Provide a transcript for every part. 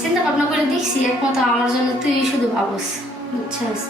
চিন্তা ভাবনা করে দেখছি, একমাত্র আমার জন্য তুই শুধু ভাবস, বুঝছস?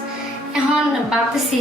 এখন ভাবতেছি,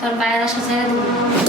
তোর বাইরে আসা ছেড়ে দেবো।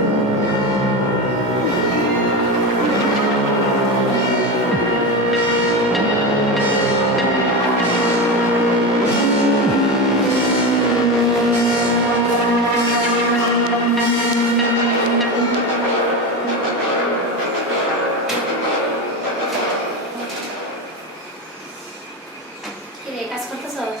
কিরে কাজ করতেছস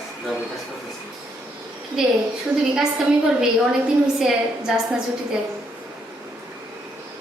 কিরে শুধু কি কাজ কামি করবি অনেকদিন হয়েছে যাস না ছুটিতে।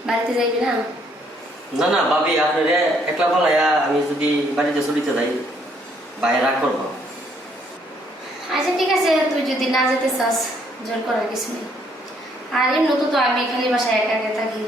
বাড়িতে যাইবি না? না না ভাবি আপনারে একলা বলাইয়া আমি যদি বাড়িতে ছুটিতে যাই বাইরে রাগ করব। আচ্ছা ঠিক আছে তুই যদি না যেতে চাস জোর করার কিছু নেই। আর এমনি তো আমি খালি বাসায় একা একা থাকি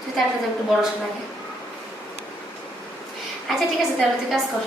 তুই থাকলে তো একটু বড় লাগে। আচ্ছা ঠিক আছে তাহলে তুই কাজ কর।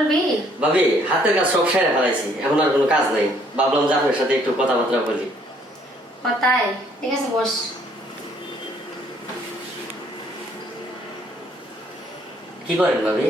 বলবি? ভাবি হাতের কাজ সব সেরে ফেলাইছি। এখন আর কোনো কাজ নাই। ভাবলাম যে আপনার সাথে একটু কথাবার্তা বলি। তাই ঠিক আছে বস। কি করেন ভাবি?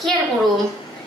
কি আর করুম?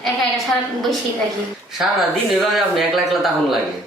একা একা সারাক্ষণ বসেই থাকি। সারা দিন এভাবে আপনি একলা একলা তখন লাগে।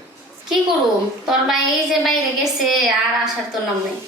কি করুম? তোর ভাই এই যে বাইরে গেছে আর আসার তোর নাম নেই।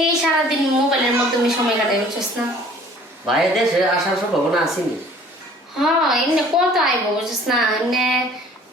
এই সারাদিন মোবাইলের মাধ্যমে সময় কাটাই বুঝছিস না? বাইরে দেশে আসার সম্ভাবনা আসেনি হ্যাঁ এমনি কত আইব বুঝছিস না এমনি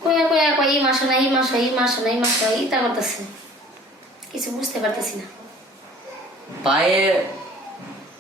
কয়া কয়া কয় এই মাসে না এই মাসে এই মাসে না এই মাসে ইতা করতেছে কিছু বুঝতে পারতেছি না পায়ে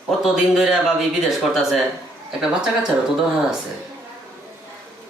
অত দিন ধরে ভাবি বিদেশ করতেছে একটা বাচ্চা কাচ্চারও তো দরকার আছে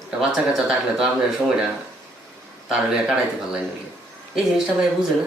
একটা বাচ্চা কাচ্চা থাকলে তো আপনার সময়টা তার কাটাইতে পারলেন নাকি এই জিনিসটা ভাই বুঝে না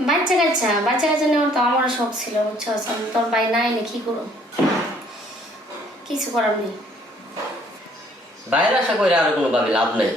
বাচ্চা কাচ্চা বাচ্চা কাচ্চা নেওয়ার তো আমারও শখ ছিল বুঝছস আমি তোর ভাই নাই নে কি করো কিছু করার নেই বাইরে আশা করে আর কোনো ভাবে লাভ নেই।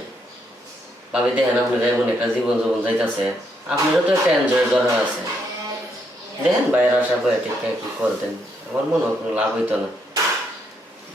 ভাবে দেখেন আপনি এমন একটা জীবন জীবন যাইতেছে। আপনারও তো একটা এনজয়ের দরকার আছে। দেখেন বাইরে আশা করে ঠিক কি করতেন। আমার মনে হয় কোনো লাভ হইতো না।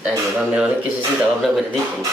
দেখেন আপনি অনেক কিছু চিন্তা ভাবনা করে দেখুন।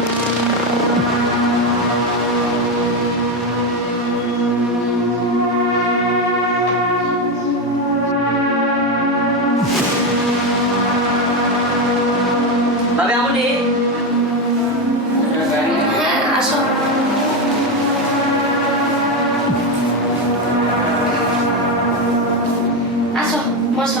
বসো।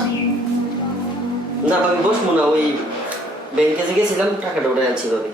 না ভাবি বসবো না ওই ব্যাংকে যে গেছিলাম টাকাটা উঠে আনছি ভাবি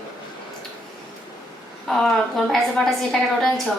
তোমার ভাইসে পাঠাচ্ছি টাকাটা ওটা আনছো?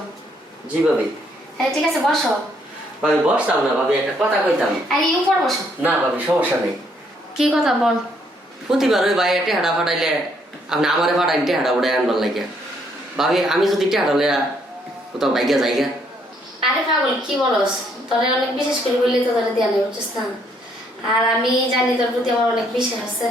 জি ভাবি হ্যাঁ ঠিক আছে বসো। ভাবি বসতাম না ভাবি একটা কথা কইতাম। আর উপর বসো। না ভাবি সমস্যা নেই। কি কথা বল? প্রতিবার ওই বাইরে টেহাটা ফাটাইলে আপনি আমারে পাঠান টেহাটা উড়াই আনবার লাগিয়া। ভাবি আমি যদি টেহাটা লইয়া কোথাও বাইকে যাইগা। আরে পাগল কি বলস? তোরে অনেক বিশেষ করে বললি তো তোরে দেয়া নেই বুঝছিস না? আর আমি জানি তোর প্রতি আমার অনেক বিশ্বাস আছে।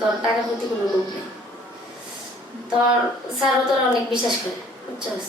তোর টাকার প্রতি কোনো লোভ নেই। তোর স্যারও তোর অনেক বিশ্বাস করে বুঝছিস?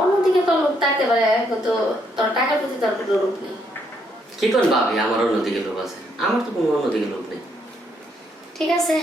অন্যদিকে তোর লোভ থাকতে পারে কিন্তু তোর টাকার প্রতি তোর কোনো লোভ নেই। কি কোন ভাবি? আমার অন্যদিকে লোভ আছে। আমার তো কোনো অন্যদিকে লোভ নেই। ঠিক আছে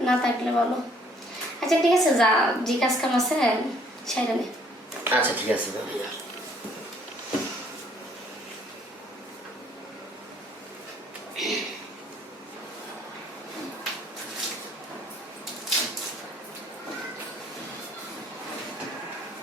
না থাকলে বলো। আচ্ছা ঠিক আছে যা যে কাজ কাম আছে সেটা নে আচ্ছা ঠিক আছে ভাবি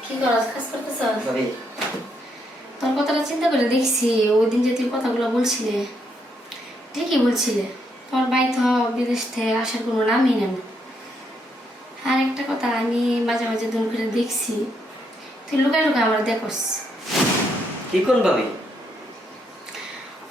কি করস কাজ করতেছ? ভাবি। তোর কথাটা চিন্তা করে দেখছি ওই দিন যে তুই কথাগুলো বলছিলে। ঠিকই বলছিলে। তোমার ভাই তো বিদেশ থেকে আসার কোনো নামই নেন আর একটা কথা আমি মাঝে মাঝে দুন করে দেখছি। তুই লুকায় লুকায় আমার দেখস। কি কোন ভাবি?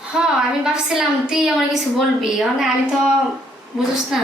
হ আমি ভাবছিলাম তুই আমার কিছু বলবি। মানে আমি তো বুঝোস না।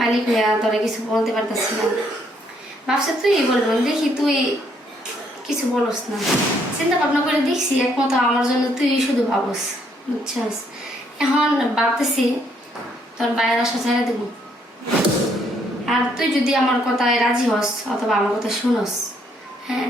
মালিক হইয়া তোরা কিছু বলতে পারতেছি না। ভাবছি, তুই বলবি দেখি তুই কিছু বলস না। চিন্তা ভাবনা করে দেখছি একমত আমার জন্য তুই শুধু ভাবস, বুঝছস? এখন ভাবতেছি, তোর বাইরের আশা ছেড়ে দেব। আর তুই যদি আমার কথায় রাজি হস অথবা আমার কথা শুনস হ্যাঁ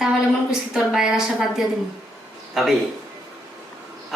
তাহলে মনে করছি তোর বাইরের আশা বাদ দিয়ে দিব। ভাবি,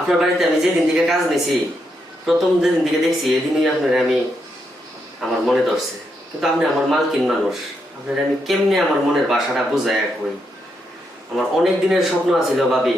আপনার বাড়িতে আমি যেদিন থেকে কাজ নিয়েছি প্রথম যেদিন থেকে দেখছি, এদিনই আপনার আমি আমার মনে ধরছে। কিন্তু আপনি আমার মালকিন মানুষ। আপনার আমি কেমনে আমার মনের বাসাটা বুঝায় কই? আমার অনেক দিনের স্বপ্ন আছিল ভাবি,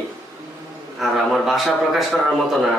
আর আমার বাসা প্রকাশ করার মতো না।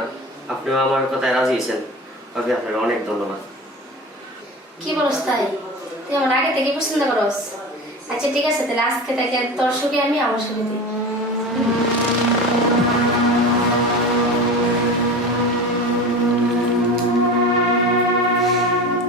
আপনিও আমার কথায় রাজি হয়েছেন। ভাবি, আপনার অনেক ধন্যবাদ। কি বলস তাই? তুই আমার আগে থেকে পছন্দ করস। আচ্ছা ঠিক আছে, তাহলে আজকে থেকে তোর সুখে আমি আমার সুখে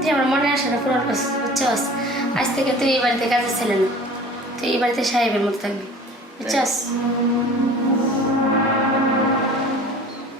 তুই আমার মনে আসাটা আজ থেকে তুই এই বাড়িতে কাজে ছেলে না। তুই এই বাড়িতে সাহেবের মতো থাকবি। বুঝছস?